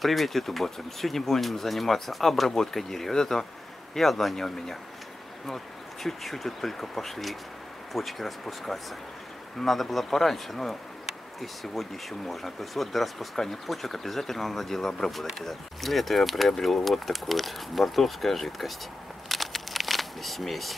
Привет, ютубовцам! Сегодня будем заниматься обработкой деревьев. Вот это яблони у меня. Ну, чуть-чуть вот только пошли почки распускаться. Надо было пораньше, но и сегодня еще можно. То есть вот до распускания почек обязательно надо дело обработать. Это. Для этого я приобрел вот такую вот бордовская жидкость. Смесь.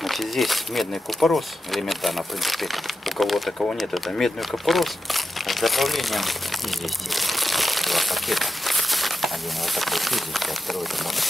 Значит, здесь медный купорос элементарно, в принципе, у кого-то, кого нет, это медный купорос с добавлением извести. Два пакета. Один вот такой физический, а второй это можно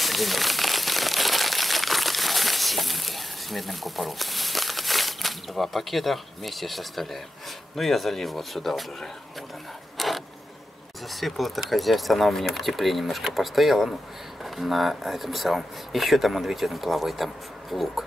синенький, с медным купоросом. Два пакета вместе составляем. Ну я залил вот сюда вот уже. Вот она. Засыпал это хозяйство, она у меня в тепле немножко постояла, ну, на этом самом. Еще там, он, видите, он плавает, там лук.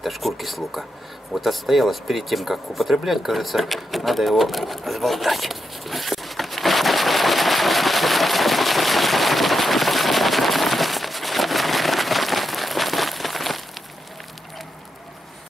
Это шкурки с лука. Вот отстоялась перед тем, как употреблять, кажется, надо его сболтать.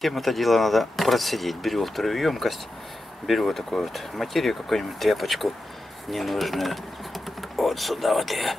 Тем это дело надо процедить. Беру вторую емкость, беру вот такую вот материю, какую-нибудь тряпочку ненужную. Вот сюда вот ее.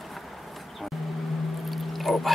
Оба.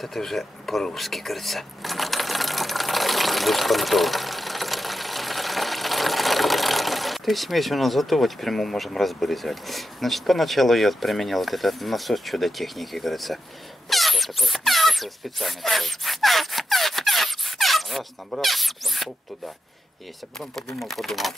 Это уже по-русски, кажется. Без понтов. То есть смесь у нас готова, теперь мы можем разбрызгивать. Значит, поначалу я применял вот этот насос чудо техники, кажется. Такой, насос специальный такой. Раз, набрал, потом туда. Есть. А потом подумал, подумал,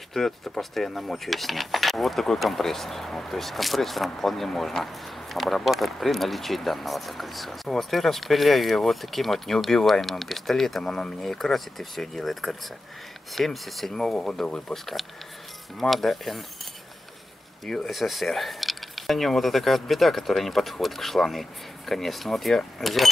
что я тут постоянно мочусь с ним. Вот такой компрессор. Вот, то есть компрессором вполне можно обрабатывать при наличии данного такого. Вот и распыляю я вот таким вот неубиваемым пистолетом. Он у меня и красит, и все делает, кажется. 77 -го года выпуска. Мада N USSR. На нем вот такая беда, которая не подходит к шланге, конечно. Вот я взял,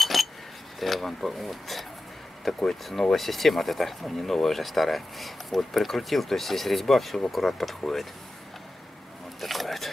вам, вот такой вот новая система, вот это, ну не новая уже старая. Вот прикрутил, то есть здесь резьба, все аккурат подходит. Вот такой вот.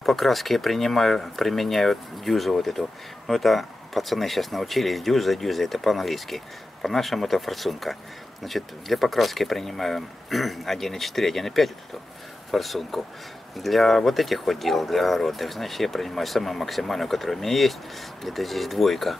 Покраски я принимаю, применяю дюзу вот эту. Ну это пацаны сейчас научились, дюза, дюза, это по-английски. По-нашему это форсунка. Значит, для покраски я принимаю 1,4, 1,5 вот эту форсунку. Для вот этих вот дел, для огородных, значит, я принимаю самую максимальную, которая у меня есть. Где-то здесь двойка.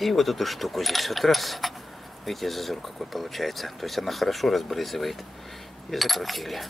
И вот эту штуку здесь вот раз. Видите, зазор какой получается. То есть она хорошо разбрызывает. И закрутили.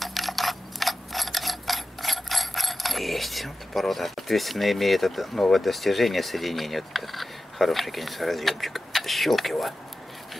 Есть. Вот порода. Соответственно, имеет это новое достижение соединения. Вот хороший, конечно, разъемчик. Щелк его.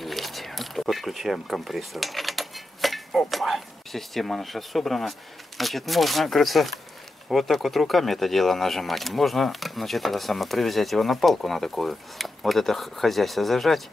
Есть. Подключаем к компрессору. Опа. Система наша собрана. Значит, можно, кажется, вот так вот руками это дело нажимать. Можно, значит, это самое, привязать его на палку на такую. Вот это хозяйство зажать.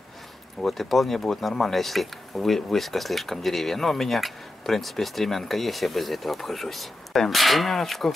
Вот, и вполне будет нормально, если вы, высоко слишком деревья. Но у меня, в принципе, стремянка есть, я без этого обхожусь. Ставим стремяночку.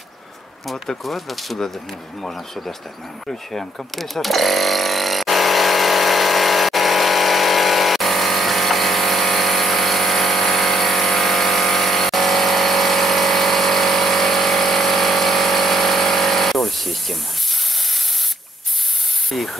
Вот такой вот отсюда можно все достать. Включаем компрессор.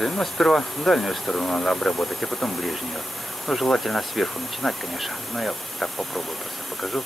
Поехали. Ну, сперва дальнюю сторону надо обработать, а потом ближнюю. Ну, желательно сверху начинать, конечно. Но я так попробую, просто покажу.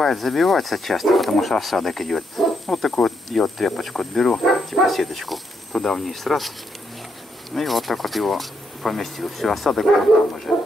Бывает забиваться часто, потому что осадок идет. Вот такую вот я вот тряпочку беру, типа сеточку, туда вниз раз. И вот так вот его поместил. Все, осадок там уже.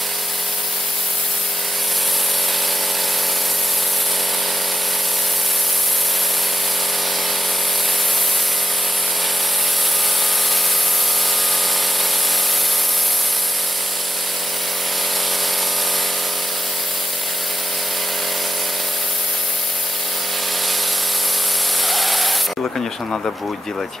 Конечно, надо будет делать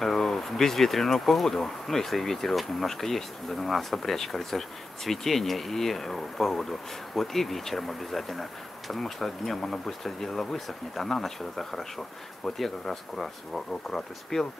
э, в безветренную погоду. Ну, если ветерок немножко есть, то надо сопрячь, кажется, цветение и э, погоду. Вот и вечером обязательно. Потому что днем оно быстро дело высохнет, а на ночь вот это хорошо. Вот я как раз аккурат, аккурат успел.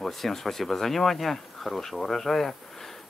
Вот, всем спасибо за внимание, хорошего урожая.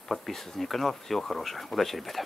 Подписывайтесь на канал. Всего хорошего. Удачи, ребята.